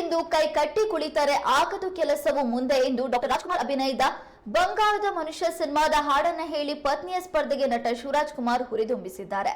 ಎಂದು ಕೈ ಕಟ್ಟಿ ಕುಳಿತರೆ ಆಗದು ಕೆಲಸವು ಮುಂದೆ ಎಂದು ಡಾಕ್ಟರ್ ರಾಜ್ಕುಮಾರ್ ಅಭಿನಯದ ಬಂಗಾರದ ಮನುಷ್ಯ ಸಿನಿಮಾದ ಹಾಡನ್ನ ಹೇಳಿ ಪತ್ನಿಯ ಸ್ಪರ್ಧೆಗೆ ನಟ ಶಿವರಾಜ್ ಕುಮಾರ್ ಹುರಿದುಂಬಿಸಿದ್ದಾರೆ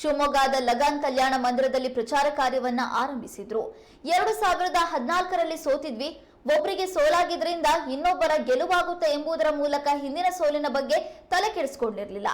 ಶಿವಮೊಗ್ಗದ ಲಗಾನ್ ಕಲ್ಯಾಣ ಮಂದಿರದಲ್ಲಿ ಪ್ರಚಾರ ಕಾರ್ಯವನ್ನ ಆರಂಭಿಸಿದ್ರು. ಎರಡು ಸಾವಿರದ ಹದಿನಾಲ್ಕರಲ್ಲಿ ಸೋತಿದ್ವಿ. ಒಬ್ಬರಿಗೆ ಸೋಲಾಗಿದ್ರಿಂದ ಇನ್ನೊಬ್ಬರ ಗೆಲುವಾಗುತ್ತೆ ಎಂಬುದರ ಮೂಲಕ ಹಿಂದಿನ ಸೋಲಿನ ಬಗ್ಗೆ ತಲೆ ಕೆಡಿಸಿಕೊಂಡಿರಲಿಲ್ಲ.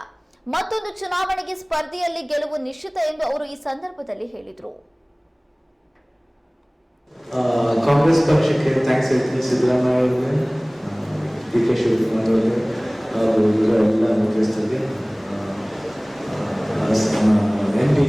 ಮತ್ತೊಂದು ಚುನಾವಣೆಗೆ ಸ್ಪರ್ಧೆಯಲ್ಲಿ ಗೆಲುವು ನಿಶ್ಚಿತ ಎಂದು ಅವರು ಈ ಸಂದರ್ಭದಲ್ಲಿ ಹೇಳಿದ್ರು. ಕಾಂಗ್ರೆಸ್ ಪಕ್ಷಕ್ಕೆ ಥ್ಯಾಂಕ್ಸ್ ಹೇಳ್ತೀನಿ ಸಿದ್ದರಾಮಯ್ಯ ಅವರಿಗೆ ಡಿ ಕೆ ಶಿವಕುಮಾರ್ ಅವರಿಗೆ, ಹಾಗೂ ಎಲ್ಲ ಮುಖ್ಯಸ್ಥರಿಗೆ ಎಂ ಪಿ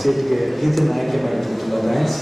ಸೀಟ್ಗೆ ಆಯ್ಕೆ ಮಾಡಿದ್ರು ತುಂಬ ಥ್ಯಾಂಕ್ಸ್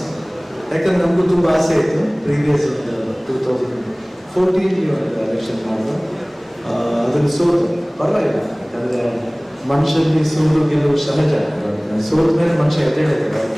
ಯಾಕಂದ್ರೆ ನಮಗೂ ತುಂಬ ಆಸೆ ಇತ್ತು ಪ್ರೀವಿಯಸ್ ಒಂದು ಟೂ ತೌಸಂಡ್ ಫೋರ್ಟೀನ್ಗೆ ಒಂದು ಎಲೆಕ್ಷನ್ ಮಾಡಿದ್ರು. ಅದನ್ನು ಸೋತು. ಪರವಾಗಿಲ್ಲ, ಯಾಕಂದರೆ ಮನುಷ್ಯನಿಗೆ ಸೋಲು ಗೆಲುವು ಸಹಜ. ಸೋತ ಮೇಲೆ ಮನುಷ್ಯ ಎದ್ದೇಳಿದ್ದಾರೆ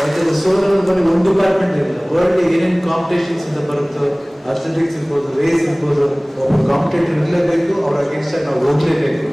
ಯಾಕಂದ್ರೆ ಸೋಲರ್ ಬರೀ ಒಂದು ಡಿಪಾರ್ಟ್ಮೆಂಟ್ ಇಲ್ಲ ವರ್ಲ್ಡ್ ಏನೇನು ಕಾಂಪಿಟೇಷನ್ಸ್ ಇಂದ ಬರುತ್ತೋ ಅಥ್ಲೆಟಿಕ್ಸ್ ಇರ್ಬೋದು ರೇಸ್ ಇರ್ಬೋದು ಒಬ್ಬ ಕಾಂಪಿಟೇಟರ್ ಇರಲೇಬೇಕು ಅವ್ರ ಅಗೇನ್ಸ್ಟ್ ನಾವು ಹೋಗ್ಲೇಬೇಕು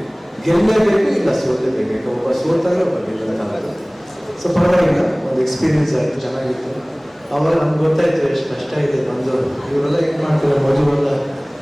ಗೆಲ್ಲಲೇಬೇಕು ಇಲ್ಲ ಸೋಲ್ಲೇಬೇಕು ಒಬ್ಬ ಸೋತಾಗ ಒಬ್ಬ ಗೆಲ್ಲಕ್ಕಾಗಲ್ಲ ಸೊ ಪರವಾಗಿಲ್ಲ. ಒಂದು ಎಕ್ಸ್ಪೀರಿಯನ್ಸ್ ಆಯ್ತು, ಚೆನ್ನಾಗಿತ್ತು. ಅವಾಗ ನಮ್ಗೆ ಗೊತ್ತಾಯ್ತು, ಎಷ್ಟು ಕಷ್ಟ ಇದೆ ನಮ್ದು. ಇವರೆಲ್ಲ ಏನ್ ಮಾಡ್ತಾರೆ? ಮದುವೆಲ್ಲ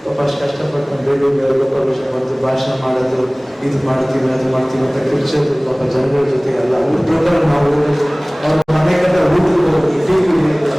ಪಾಪ ಅಷ್ಟು ಕಷ್ಟಪಟ್ಟು ಬೇರೆ ಗೋಪಾಲಕೃಷ್ಣ ಬಂದು ಭಾಷಣ ಮಾಡೋದು, ಇದು ಮಾಡ್ತೀವಿ, ಅದು ಮಾಡ್ತೀವಿ ಅಂತ ಕಿರ್ಚೋದು ಪಾಪ ಜನಗಳ ಜೊತೆ ಎಲ್ಲ ಅವ್ರ ಪ್ರಕಾರ ನಾವು ಹೋಗೋದು ಅವ್ರ ಮನೆ ಕಡೆ ಊಟಕ್ಕೆ ಹೋಗೋದು ಟೀ ಕುಡಿಯೋದು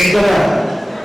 ಒಂಥರ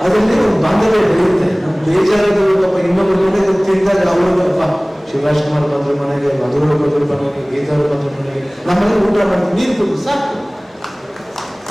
ಅದರಲ್ಲಿ ಒಂದು ಬಾಂಧವ್ಯ ಬೆಳೆಯುತ್ತೆ. ನಮ್ ಬೇಜಾರದ ಪಾಪ ಇನ್ನೊಬ್ಬರು ನೋಡಿ ತಿಂದಾಗ ಅವರು ಪಾಪ ಶಿವರಾಜ್ ಕುಮಾರ್ ಬಂದ್ರು ಮನೆಗೆ ಮಧುರ ಬಂದ್ರು ಮನೆಗೆ ಗೀತಾರು ಬಂದ್ರು ಮನೆಗೆ. ನಮ್ಮನೆ ಊಟ ಮಾಡ್ತೀವಿ, ನೀರು ಕುಡಿದು ಸಾಕು.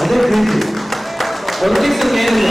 ಅದೇ ಪ್ರೀತಿ. ಏನಿಲ್ಲ.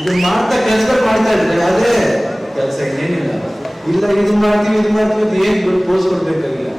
ಇದು ಮಾಡ್ತಾ ಕೆಲಸ ಮಾಡ್ತಾ ಇದ್ರೆ ಅದೇ ಕೆಲಸ ಏನಿಲ್ಲ. ಇಲ್ಲ, ಇದು ಮಾಡ್ತೀವಿ ಇದು ಮಾಡ್ತೀವಿ ಏನ್ ಪೋಸ್ ಕೊಡ್ಬೇಕಾಗಿಲ್ಲ.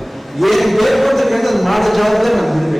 ಏನ್ ಬೇಕು ಅಂತ ಕೇಳಿದ್ರೆ ಮಾಡೋ ಜವಾಬ್ದಾರಿ ನಮ್ಗೆ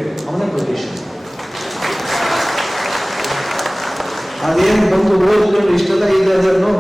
ಅದೇನು ಬಂದು ಓದ್ಕೊಂಡು ಇಷ್ಟೆಲ್ಲ ಇದೆ ಅದನ್ನು?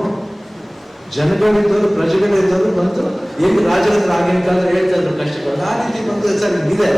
ಜನಗಳಿದ್ದವರು ಪ್ರಜೆಗಳಿದ್ದವರು ಬಂತು. ಏನು ರಾಜರ ಹತ್ರ ಆಗಿನ ಕಾಲ ಹೇಳ್ತಾ ಇದ್ರು ಕಷ್ಟಗಳು ಆ ರೀತಿ ಬಂದು ಸರ್ ಇದೆ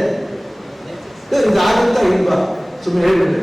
ಇದಾಗುತ್ತಾ ಇಲ್ವಾ? ಸುಮ್ಮನೆ ಹೇಳ್ಬಿಟ್ಟು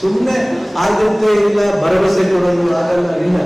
ಸುಮ್ಮನೆ ಆಗುತ್ತೆ ಇಲ್ಲ, ಭರವಸೆ ಕೊಡೋದು ಆಗಲ್ಲ ಇಲ್ಲ.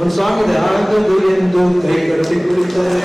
ಒಂದು ಸಾಂಗ್ ಇದೆ ಆಗದು ಎಂದು ಕೈ ಕಟ್ಟಿ ಕುಳಿತಾರೆ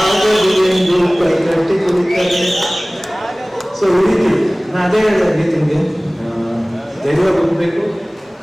ಆಗದು ಎಂದು ಕೈ ಕಟ್ಟಿ ಕುಳಿತಾರೆ ಸೊ ರೀತಿ ನಾನು ಅದೇ ಹೇಳಿದೆ ನಿಮಗೆ ಧೈರ್ಯ ಹೋಗ್ಬೇಕು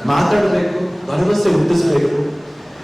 ಮಾತಾಡಬೇಕು. ಭರವಸೆ ಹುಟ್ಟಿಸ್ಬೇಕು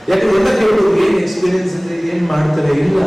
ಯಾಕಂದ್ರೆ ಎಲ್ಲ ಕೇಳೋದು ಏನ್ ಎಕ್ಸ್ಪೀರಿಯನ್ಸ್ ಇದೆ ಏನ್ ಮಾಡ್ತಾರೆ ಇಲ್ಲ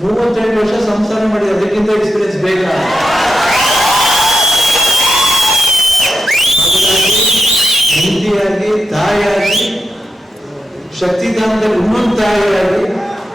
ಮೂವತ್ತೆರಡು ವರ್ಷ ಸಂಸಾರ ಮಾಡಿ ಅದಕ್ಕಿಂತ ಎಕ್ಸ್ಪೀರಿಯನ್ಸ್ ಬೇಗ ಹೆಂಡತಿಯಾಗಿ ತಾಯಿಯಾಗಿ ಶಕ್ತಿಧಾಮದಲ್ಲಿ ಇನ್ನೊಂದು ತಾಯಿಯಾಗಿ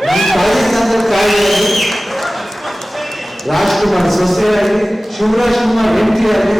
ನಮ್ಮ ಪಾಕಿಸ್ತಾನದಲ್ಲಿ ತಾಯಿಯಾಗಿ ರಾಜ್ಕುಮಾರ್ ಸೊಸೆಯಾಗಿ ಶಿವರಾಜ್ ಹೆಂಡತಿಯಾಗಿ.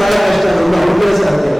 ಬಹಳ ಕಷ್ಟ ಸಾಧ್ಯ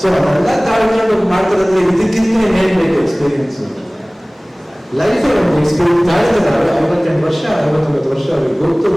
ಸೊ ಅವೆಲ್ಲ ತಾಳ್ಕೊಂಡು ಮಾಡ್ತಿರೋದ್ರೆ ಇದಕ್ಕಿಂತ ಹೇಳ್ಬೇಕು ಬೇಕು ಎಕ್ಸ್ಪೀರಿಯನ್ಸ್ ಲೈಫ್ ಎಕ್ಸ್ಪೀರಿಯನ್ಸ್ ತಾಳಿದ್ದಾರೆ ಐವತ್ತೆಂಟು ವರ್ಷ ಐವತ್ತೊಂಬತ್ತು ವರ್ಷ ಅವ್ರಿಗೆ ಗೊತ್ತು.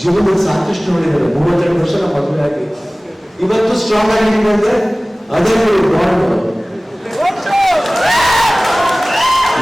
ಜೀವನದಲ್ಲಿ ಸಾಕಷ್ಟು ನೋಡಿದ್ದಾರೆ. ಮೂವತ್ತೆರಡು ವರ್ಷ ನಾವು ಮದುವೆ ಆಗಿ. ಇವತ್ತು ಸ್ಟ್ರಾಂಗ್ ಆಗಿ ಅಂದ್ರೆ ಅದೇ ಬಾಂಡ್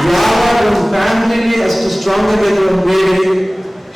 ಯಾವಾಗ ಫ್ಯಾಮಿಲಿ ಅಷ್ಟು ಸ್ಟ್ರಾಂಗ್ ಆಗಿ ಒಂದು ಬೇರೆ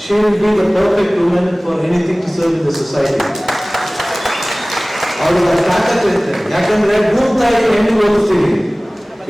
she will be the perfect woman for anything to serve in the society ಅವ್ರಿಗೆ ತಾಕತ್ ಇರುತ್ತೆ. ಯಾಕಂದ್ರೆ ಭೂತಾಯಿ ಹೆಣ್ಣು ಓದಿಸ್ತೀವಿ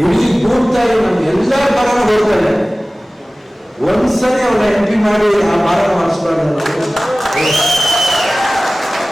ಇಡೀ ಭೂತಾಯಿ ನಮ್ಮ ಎಲ್ಲ ಮರಣ ಹೋಗ್ತಾರೆ ಒಂದ್ಸರಿ ಅವ್ರ ಎಂಟ್ರಿ ಮಾಡಿ ಆ ಮರಣ ಮಾಡಿಸ್ಬಾರ್ದು ನಾವು.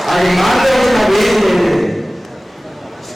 ಹಾಗೆ ಮಾಡಿದ್ರೆ ನಾವೇನು ಹೇಳಿದೆ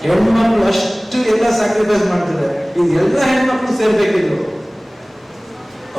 ಹೆಣ್ಮಕ್ಳು ಅಷ್ಟು ಎಲ್ಲ ಸ್ಯಾಕ್ರಿಫೈಸ್ ಮಾಡ್ತಾರೆ ಈಗ ಎಲ್ಲ ಹೆಣ್ಮಕ್ಳು ಸೇರ್ಬೇಕಿದ್ರು.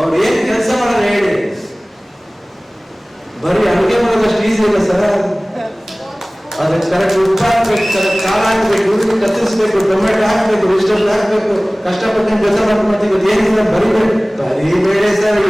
ಅವ್ರು ಏನ್ ಕೆಲಸ ಮಾಡೋದು ಹೇಳಿ. ಬರೀ ಅಡುಗೆ ಮಾಡೋದಷ್ಟು ಈಸಿ ಇಲ್ಲ ಸರ್? ಅದಕ್ಕೆ ಕರೆಕ್ಟ್ ಉಪ್ಪು ಹಾಕ್ಬೇಕು ಕರೆಕ್ಟ್ ಖಾರ ಹಾಕ್ಬೇಕು ಇದನ್ನು ಕತ್ತರಿಸ್ಬೇಕು, ಟೊಮೆಟೊ ಹಾಕ್ಬೇಕು, ವೆಜಿಟೇಬಲ್ ಹಾಕ್ಬೇಕು, ಕಷ್ಟಪಟ್ಟು ಕೆಲಸ ಮಾಡ್ಕೊಂಡು ಇವತ್ತು ಏನಿಲ್ಲ, ಬರೀ ಬೇಡ ಸರ್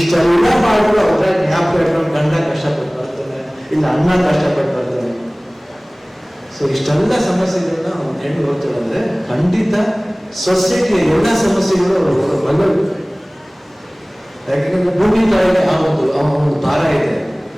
ಇಷ್ಟೆಲ್ಲ ಮಾಡ್ಬಿಟ್ಟು ಅವ್ರ ಜ್ಞಾಪಕ ಗಂಡ ಕಷ್ಟಪಟ್ಟು ಬರ್ತಾನೆ ಇಲ್ಲ ಅಣ್ಣ ಕಷ್ಟಪಟ್ಟು ಸೊ ಇಷ್ಟೆಲ್ಲ ಸಮಸ್ಯೆಗಳನ್ನ ಅವ್ನು ಹೆಣ್ಣು ಹೋಗ್ತಾಳೆ ಖಂಡಿತ ಸೊಸೈಟಿಯ ಎಲ್ಲ ಸಮಸ್ಯೆಗಳು ಅವರು ಬಲ್ಲವು ಯಾಕಂದ್ರೆ ಭೂಮಿ ತಾಯಿಗೆ ಆ ಒಂದು ಅವನ ಒಂದು ಭಾರ ಇದೆ.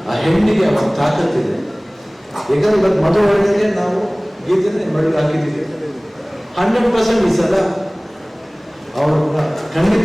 ಆ ಹೆಣ್ಣಿಗೆ ಅವನ ಒಂದು ತಾಕತ್ತಿದೆ ಯಾಕಂದ್ರೆ ಇವತ್ತು ಮದುವೆ ನಾವು ಗೀತನೆ ಮಡುಗು ಹಾಕಿದ್ದೀವಿ. ಹಂಡ್ರೆಡ್ ಪರ್ಸೆಂಟ್ ಈ ಸಲ ಅವ್ರನ್ನ ಖಂಡಿತ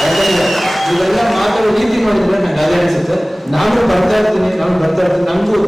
ಯಾಕಂದ್ರೆ ಇವೆಲ್ಲ ಮಾತಾಡೋ ರೀತಿ ಮಾಡಿದ್ರೆ ನಂಗೆ ಅದೇ ಅನಿಸುತ್ತೆ. ನಾನು ಬರ್ತಾ ಇರ್ತೀನಿ, ನಾನು ಬರ್ತಾ ಇರ್ತೀನಿ. ನಂಗೂ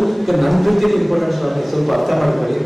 ನನ್ನ ಪ್ರೀತಿ ಇಂಪಾರ್ಟೆನ್ಸ್ ಸ್ವಲ್ಪ ಅರ್ಥ ಮಾಡ್ಕೊಳ್ಳಿ.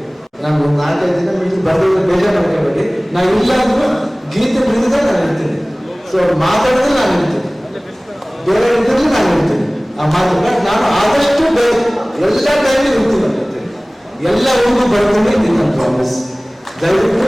ನಾನು ಒಂದು ನಾಲ್ಕೈದು ದಿನ ಬಿಟ್ಟು ಬರ್ದಿದ್ರೆ ಬೇಜಾರು ಮಾಡ್ಕೊಬೇಡಿ. ನಾ ಇಲ್ಲ ಗೀತೆ ಬಿಡಿದ್ರೆ ನಾನು ಇರ್ತೀನಿ ಸೊ ಮಾತಾಡಿದ್ರೆ ನಾನು ಇರ್ತೀನಿ ಬೇರೆ ಇದ್ರಲ್ಲಿ ನಾನು ಇರ್ತೀನಿ ಆ ಮಾತುಗಳ ನಾನು ಆದಷ್ಟು ಬೇರೆ ಎಲ್ಲ ಟೈಮ್ ಇರ್ತೀನಿ ಎಲ್ಲ ಒಂದು ಬರ್ತೀನಿ ನಿಮ್ಮ ಪ್ರಾಮಿಸ್ ದಯವಿಟ್ಟು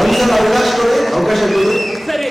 ಒಂದ್ಸಲ ಅವಕಾಶ ಕೊಡಿ ಅವಕಾಶ ಕೊಡಿ.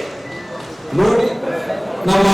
ನಮ್ಮ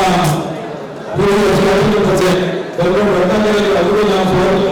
ಡಾಕ್ಟರ್ ಭಟ್ಟಾಚಾರ್ಯ ಅವರು ನಾವು ಸ್ವಾಗತ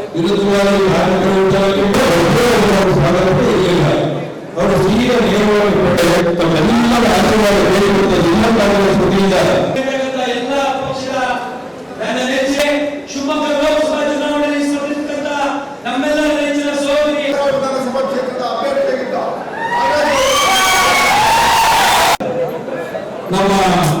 ನಮ್ಮ ನಾವು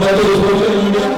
ಮತ್ತು ಸೋಷಿಯಲ್ ಮೀಡಿಯಾ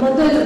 ಮೊದಲು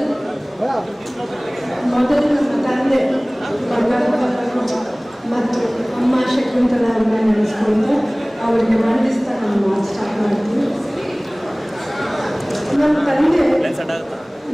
ಮೊದಲು ನಮ್ಮ ತಂದೆ ಮತ್ತು ಅಮ್ಮ ಶಕುಂತಲ ಅವರನ್ನ ನೆನೆಸ್ಕೊಂಡು ಅವರಿಗೆ ವಂದಿಸ್ತಾ ನಾನು ಸ್ಟಾರ್ಟ್ ಮಾಡ್ತೀನಿ ನಮ್ಮ ತಂದೆ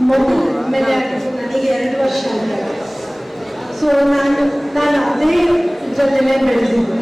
ಮೊದಲು ಮೇಲೆ ನನಗೆ ಎರಡು ವರ್ಷ ಅಂತ ಸೊ ನಾನು ನಾನು ಅದೇ ಇದರಲ್ಲೇ ಬೆಳೆದಿದ್ದೆ.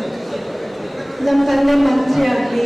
ನಮ್ಮ ತಂದೆ ಮಂತ್ರಿ ಆಗಲಿ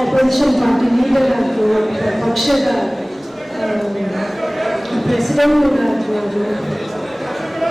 ಆಪೋಸಿಷನ್ ಪಾರ್ಟಿ ಲೀಡರ್ ಆದರು ಪಕ್ಷದ ಪ್ರೆಸಿಡೆಂಟ್ ಕೂಡ ಆದರು ಅವರು.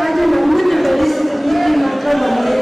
ಆದರೆ ನಮ್ಮನ್ನು ಬೆಳೆಸಿದ ರೀತಿ ಮಾತ್ರ ಬಂದೆ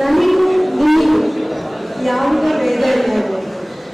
ನನಗೂ ನೀವು ಯಾವುದೇ ಭೇದ ಇಲ್ಲ.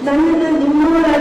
ನನ್ನನ್ನು ನಿಮ್ಮವರಾಗಿ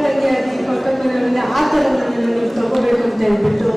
ನಿಮ್ಮ ಪಕ್ಕದಲ್ಲಿ ಮನೆಯಲ್ಲಿ ಆ ಥರ ನನ್ನನ್ನು ನೀವು ತಗೋಬೇಕು ಅಂತ ಹೇಳ್ಬಿಟ್ಟು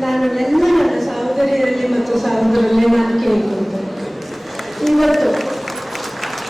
ನಾನು ಎಲ್ಲ ನನ್ನ ಸಹೋದರಿಯರಲ್ಲಿ ಮತ್ತು ಸಹೋದರಲ್ಲಿ ನಾನು ಕೇಳ್ಕೊಳ್ತೇನೆ. ಇವತ್ತು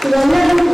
ಇವೆಲ್ಲರೂ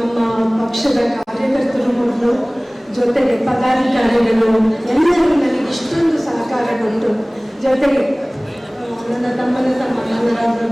ನಮ್ಮ ಪಕ್ಷದ ಕಾರ್ಯಕರ್ತರು ಮೊದಲು ಜೊತೆಗೆ ಪದಾಧಿಕಾರಿಗಳು ಎಲ್ಲರೂ ನನಗೆ ಇಷ್ಟೊಂದು ಸಹಕಾರ ಕೊಟ್ಟು ಜೊತೆಗೆ ನನ್ನ ತಮ್ಮನ ತಮ್ಮ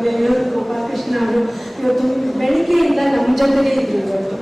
ಬೇಲೂರು ಗೋಪಾಲಕೃಷ್ಣ ಅವರು ಇವತ್ತು ಬೆಳಿಗ್ಗೆಯಿಂದ ನಮ್ಮ ಜೊತೆಗೆ ಇದ್ರು ಇವತ್ತು.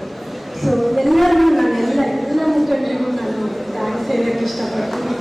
ಸೊ ಎಲ್ಲರೂ ನಾನು ಎಲ್ಲ ಮುಖಂಡರಿಗೂ ನಾನು ಥ್ಯಾಂಕ್ಸ್ ಹೇಳಕ್ಕೆ ಇಷ್ಟಪಡ್ತೀನಿ.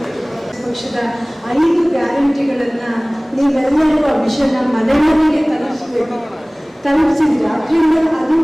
ಪಕ್ಷದ ಐದು ಗ್ಯಾರಂಟಿಗಳನ್ನ ನೀವೆಲ್ಲರೂ ಆ ವಿಷಯನ ಮನೆ ಮನೆಗೆ ತಲುಪಿಸ್ಬೇಕು. ತಲುಪಿಸಿದ್ರೆ ಅದರಿಂದ ಅದು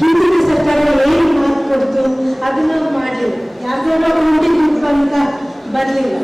ಹಿಂದಿನ ಸರ್ಕಾರ ಏನು ಮಾತು ಕೊಡ್ತು ಅದನ್ನ ಮಾಡಲಿಲ್ಲ ಯಾವ್ದಾರ ಒಂಟಿ ದುಡ್ಡು ಅಂತ ಬರಲಿಲ್ಲ.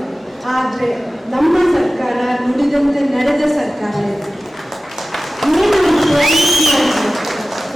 ಆದರೆ ನಮ್ಮ ಸರ್ಕಾರ ನುಡಿದಂತೆ ನಡೆದ ಸರ್ಕಾರ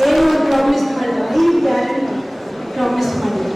ಏನು ಪ್ರಾಮಿಸ್ ಮಾಡಿದ್ರು ಐದು ಗ್ಯಾರಂಟಿ ಪ್ರಾಮಿಸ್ ಮಾಡಿದ್ರು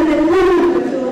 ಅದನ್ನೆಲ್ಲರೂ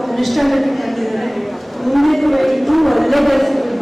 ಅನುಷ್ಠಾನಕ್ಕೆ ತಂದಿದ್ದಾರೆ ಮುಂದೆ ಕೂಡ ಇನ್ನೂ ಒಳ್ಳೆ ಕೆಲಸಗಳು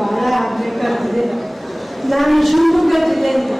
ನಾನು ಶಿವಮೊಗ್ಗ ಜಿಲ್ಲೆಯಿಂದ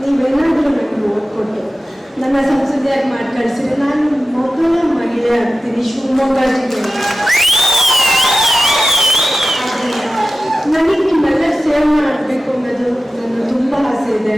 ನೀವೇನಾದರೂ ನನಗೆ ಓಟ್ ಕೊಟ್ಟು ನನ್ನ ಸಂಸದೆಯಾಗಿ ಮಾಡಿ ನಾನು ಮೊದಲ ಮಹಿಳೆ ಆಗ್ತೀನಿ. ಶಿವಮೊಗ್ಗ ಜಿಲ್ಲೆಯಲ್ಲಿ ಆದ್ರಿಂದ ನನಗೆ ನಿಮ್ಮೆಲ್ಲ ಸೇವೆ ಮಾಡಬೇಕು ಅನ್ನೋದು ನನ್ನ ತುಂಬ ಆಸೆ ಇದೆ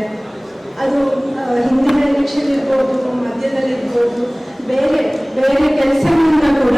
ಅದು ಆ, ಹಿಂದಿನ ಎಲೆಕ್ಷನ್ ಇರ್ಬೋದು ಮಧ್ಯದಲ್ಲಿ ಇರ್ಬೋದು ಬೇರೆ ಬೇರೆ ಕೆಲಸಗಳನ್ನ ಕೂಡ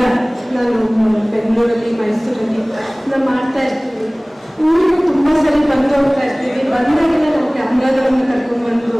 ನಾನು ಬೆಂಗಳೂರಲ್ಲಿ ಮೈಸೂರಲ್ಲಿ ನಾವು ಮಾಡ್ತಾ ಇರ್ತೀವಿ ಊರಿಗೂ ತುಂಬ ಸರಿ ಬಂದು ಹೋಗ್ತಾ ಇರ್ತೀವಿ ಬಂದಾಗೆಲ್ಲ ನಾವು ಕ್ಯಾಮ್ರಾದವ್ರನ್ನ ಕರ್ಕೊಂಡ್ಬಂದು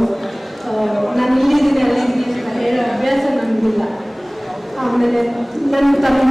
ಆ, ನಾನು ಇಲ್ಲಿದ್ದೀನಿ ಅಲ್ಲಿದ್ದೀನಿ ಅಂತ ಹೇಳೋ ಅಭ್ಯಾಸ ನಮಗಿಲ್ಲ ಆಮೇಲೆ ನನ್ನ ತಮ್ಮ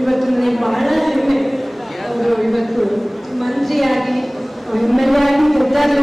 ಇವತ್ತು ನನಗೆ ಬಹಳ ಹೆಮ್ಮೆ ಅವರು ಇವತ್ತು ಮಂತ್ರಿಯಾಗಿ ಎಂ ಎಲ್ ಎ ಆಗಿ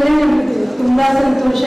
ನಮಗೆ ತುಂಬ ಸಂತೋಷ.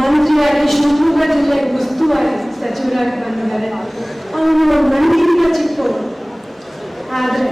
ಮಂತ್ರಿಯಾಗಿ ಶಿವಮೊಗ್ಗ ಜಿಲ್ಲೆ ಉಸ್ತುವಾರಿ ಸಚಿವರಾಗಿ ಬಂದಿದ್ದಾರೆ. ಅವನು ಮಂಡಿಯಿಂದ ಚಿಕ್ಕವರು ಆದರೆ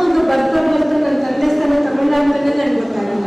ಒಂದು ಬರ್ತಾ ಬರ್ತಾ ನನ್ನ ತಂದೆ ಸ್ಥಾನ ತಗೊಂಡಾಗ್ತಾನೆ ನನಗೆ ಗೊತ್ತಾಗಲ್ಲ.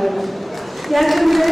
ಯಾಕಂದ್ರೆ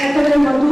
ಯಾಕಂದ್ರೆ ಮಗು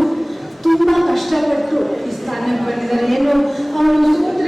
ತುಂಬಾ ಕಷ್ಟಪಟ್ಟು ಈ ಸ್ಥಾನಕ್ಕೆ ಬಂದಿದ್ದಾರೆ. ಏನು ಅವನು ಸೂತ್ರ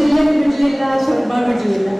ಜಿಲ್ಲೆ ಬಿಡಲಿಲ್ಲ, ಸ್ವಲ್ಪ ಬಿಡಲಿಲ್ಲ.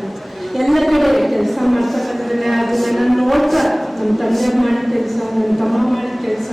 ಎಲ್ಲ ಕಡೆ ಕೆಲಸ ಮಾಡ್ತಾ ಬಂದಿದ್ದಾನೆ ಅದನ್ನ ನಾನು ನೋಡ್ತಾ ನಮ್ಮ ತಂದೆ ಮಾಡಿದ ಕೆಲಸ ನನ್ನ ತಮ್ಮ ಮಾಡಿದ ಕೆಲಸ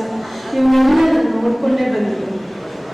ಇವನ್ನೆಲ್ಲ ನಾನು ನೋಡ್ಕೊಂಡೇ ಬಂದಿದ್ದೀನಿ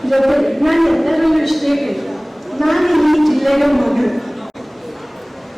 ಜೊತೆಗೆ ನಾನು ಎಲ್ಲರಲ್ಲೂ ಇಷ್ಟೇ ಕೇಳ್ತಾ ನಾನು ಈ ಜಿಲ್ಲೆಗೆ ಮಗಳು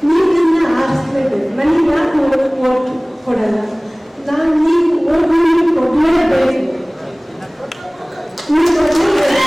ನೀವು ನನ್ನ ಆರಿಸಿ ಮಾಡಿಸ್ಲೇಬೇಕು ನನಗೆ ಯಾಕೆ ಓಟ್ ಕೊಡಲ್ಲ ನಾನು ನೀವು ಓಟ್ ನೀವು ಕೊಡಲೇಬೇಕು ನೀವು ಕೊಡಲೇಬೇಕು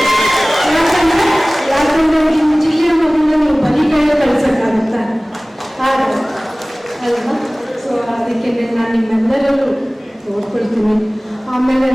ಯಾಕಂದ್ರೆ ಯಾಕಂದ್ರೆ ನಿಮ್ಮ ಜಿಲ್ಲೆಯ ಮಗುನ ನೀವು ಬಲಿ ಕೈಯಲ್ಲಿ ಕಳ್ಸಕ್ಕಾಗುತ್ತಾ ಆಗ ಅಲ್ವಾ ಸೊ ಅದಕ್ಕೆ ನಾನು ನಿಮ್ಮೆಲ್ಲರಲ್ಲೂ ನೋಡ್ಕೊಳ್ತೀನಿ ಆಮೇಲೆ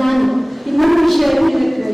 ನಾನು ಇನ್ನೊಂದು ವಿಷಯ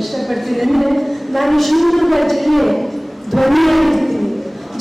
ಇಷ್ಟಪಡ್ತೀನಿ. ಅಂದರೆ ನಾನು ಶಿವಮೊಗ್ಗ ಜಿಲ್ಲೆ ಧ್ವನಿಯಾಗಿರ್ತೀನಿ.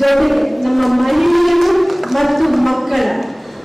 ಜೊತೆಗೆ ನಮ್ಮ ಮಹಿಳೆಯರು ಮತ್ತು ಮಕ್ಕಳ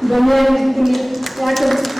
ಧ್ವನಿಯಾಗಿರ್ತೀನಿ. ಯಾಕಂದ್ರೆ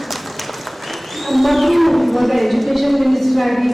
ಮಕ್ಕಳು ಇವಾಗ ಎಜುಕೇಶನ್ ಮಿನಿಸ್ಟರ್ ಆಗಿ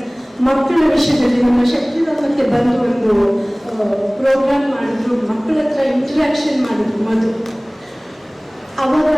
ಮಕ್ಕಳ ವಿಷಯದಲ್ಲಿ ನಮ್ಮ ಶಕ್ತಿಧಾಮಕ್ಕೆ ಬಂದು ಒಂದು ಪ್ರೋಗ್ರಾಮ್ ಮಾಡಿದ್ರು. ಮಕ್ಕಳ ಹತ್ರ ಇಂಟ್ರಾಕ್ಷನ್ ಮಾಡಿದ್ರು ಮಧು ಅವಾಗ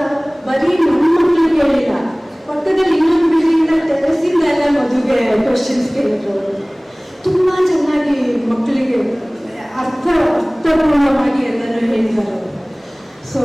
ಬರೀ ನಮ್ಮ ಮಕ್ಕಳಿಗೆ ಹೇಳಿಲ್ಲ ಪಕ್ಕದಲ್ಲಿ ಇನ್ನೊಂದು ಬಿಲ್ಡಿಂಗ್ ಟೆರೆಸಿಂದ ಎಲ್ಲ ಮದುವೆ ಕ್ವಶನ್ಸ್ ಕೇಳಿದ್ರು ಅವರು ತುಂಬಾ ಚೆನ್ನಾಗಿ ಮಕ್ಕಳಿಗೆ ಅರ್ಥ ಅರ್ಥಪೂರ್ಣವಾಗಿ ಎಲ್ಲರೂ ಹೇಳಿದ್ದಾರೆ ಸೊ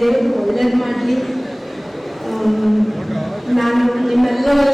ದೇವರು ಒಳ್ಳೇದು ಮಾಡಲಿ. ನಾನು ನಿಮ್ಮೆಲ್ಲರೂ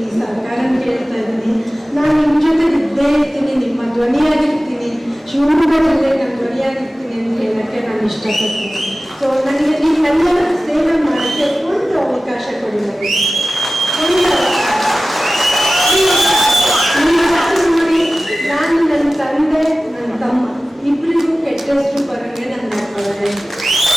ಈ ಸರ್ಕಾರ ಕೇಳ್ತಾ ಇದ್ದೀನಿ. ನಾನು ನಿಮ್ಮ ಜೊತೆ ಇದ್ದೇ ಇರ್ತೀನಿ, ನಿಮ್ಮ ಧ್ವನಿಯಾಗಿರ್ತೀನಿ. ಶಿವಮೊಗ್ಗ ಜಿಲ್ಲೆ ನಾನು ಧ್ವನಿಯಾಗಿರ್ತೀನಿ ಅಂತ ಹೇಳಕ್ಕೆ ನಾನು ಇಷ್ಟಪಡ್ತೀನಿ. ಸೊ ನನಗೆ ನೀವೆಲ್ಲರ ಸೇವೆ ಮಾಡೋಕ್ಕೆ ಒಂದು ಅವಕಾಶ ಕೊಡಿ